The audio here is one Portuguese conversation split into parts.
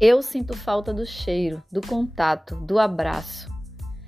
Eu sinto falta do cheiro, do contato, do abraço.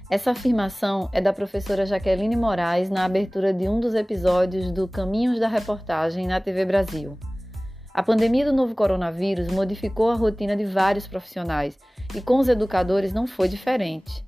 Essa afirmação é da professora Jaqueline Moraes na abertura de um dos episódios do Caminhos da Reportagem na TV Brasil. A pandemia do novo coronavírus modificou a rotina de vários profissionais e com os educadores não foi diferente.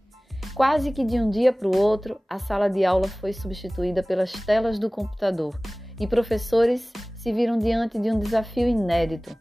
Quase que de um dia para o outro, a sala de aula foi substituída pelas telas do computador e professores se viram diante de um desafio inédito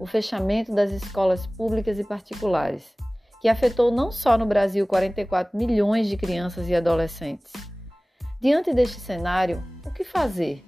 o fechamento das escolas públicas e particulares, que afetou não só no Brasil 44 milhões de crianças e adolescentes. Diante deste cenário, o que fazer?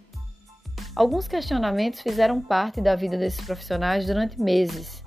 Alguns questionamentos fizeram parte da vida desses profissionais durante meses.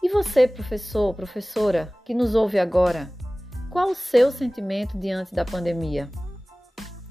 E você, professor, professora, que nos ouve agora, qual o seu sentimento diante da pandemia?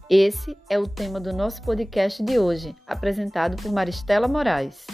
Esse é o tema do nosso podcast de hoje, apresentado por Maristela Moraes.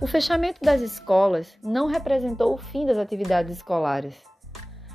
O fechamento das escolas não representou o fim das atividades escolares.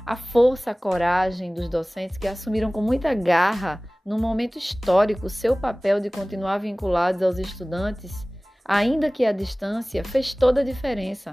A força, a coragem dos docentes que assumiram com muita garra, num momento histórico, seu papel de continuar vinculados aos estudantes, ainda que à distância, fez toda a diferença.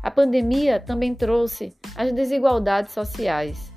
A pandemia também trouxe as desigualdades sociais,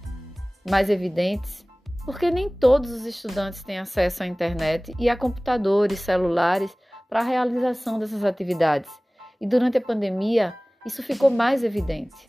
mais evidentes, porque nem todos os estudantes têm acesso à internet e a computadores, celulares para a realização dessas atividades e durante a pandemia isso ficou mais evidente.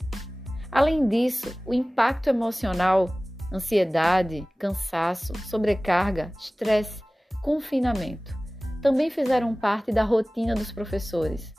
Além disso, o impacto emocional, ansiedade, cansaço, sobrecarga, estresse, confinamento também fizeram parte da rotina dos professores.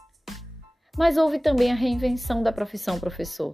Mas houve também a reinvenção da profissão professor.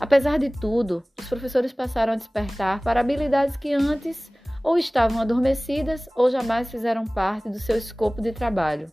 Apesar de tudo, os professores passaram a despertar para habilidades que antes ou estavam adormecidas ou jamais fizeram parte do seu escopo de trabalho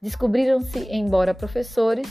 descobriram-se, embora professores,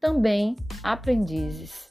também aprendizes.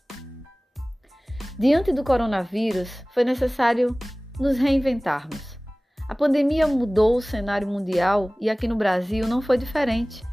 Diante do coronavírus, foi necessário nos reinventarmos. A pandemia mudou o cenário mundial e aqui no Brasil não foi diferente.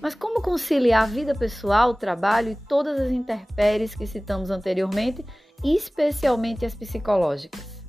Mas como conciliar a vida pessoal, trabalho e todas as intempéries que citamos anteriormente, especialmente as psicológicas?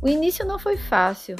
O início não foi fácil,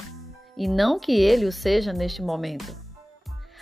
e não que ele o seja neste momento.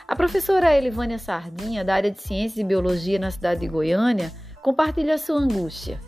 A professora Elivânia Sardinha, da área de Ciências e Biologia na cidade de Goiânia, compartilha sua angústia.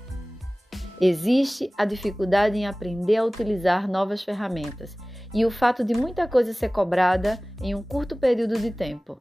Existe a dificuldade em aprender a utilizar novas ferramentas e o fato de muita coisa ser cobrada em um curto período de tempo.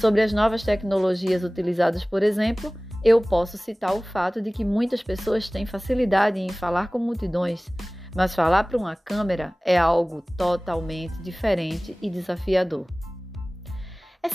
Sobre as novas tecnologias utilizadas, por exemplo, eu posso citar o fato de que muitas pessoas têm facilidade em falar com multidões, mas falar para uma câmera é algo totalmente diferente e desafiador.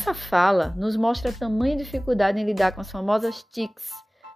Essa fala nos mostra a tamanha dificuldade em lidar com as famosas TICs,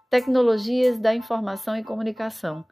tecnologias da informação e comunicação,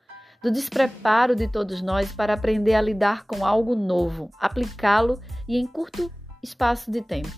do despreparo de todos nós para aprender a lidar com algo novo, aplicá-lo e em curto espaço de tempo.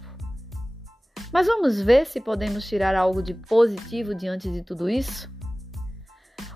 Mas vamos ver se podemos tirar algo de positivo diante de tudo isso?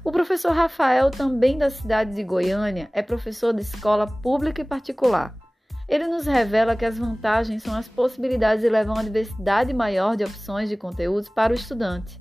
O professor Rafael, também da cidade de Goiânia, é professor de escola pública e particular ele nos revela que as vantagens são as possibilidades de levar uma diversidade maior de opções de conteúdos para o estudante.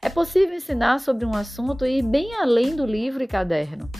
É possível ensinar sobre um assunto e ir bem além do livro e caderno.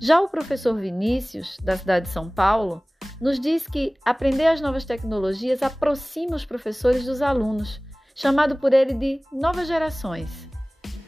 Já o professor Vinícius, da cidade de São Paulo, nos diz que aprender as novas tecnologias aproxima os professores dos alunos, chamado por ele de novas gerações.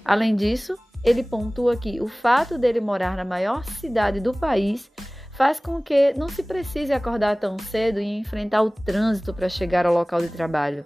Além disso, ele pontua que o fato dele morar na maior cidade do país faz com que não se precise acordar tão cedo e enfrentar o trânsito para chegar ao local de trabalho.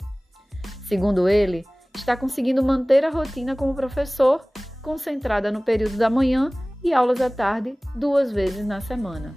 Segundo ele, está conseguindo manter a rotina como professor, concentrada no período da manhã e aulas à tarde, duas vezes na semana.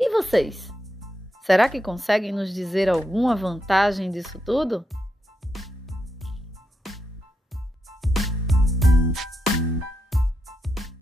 E vocês? Será que conseguem nos dizer alguma vantagem disso tudo?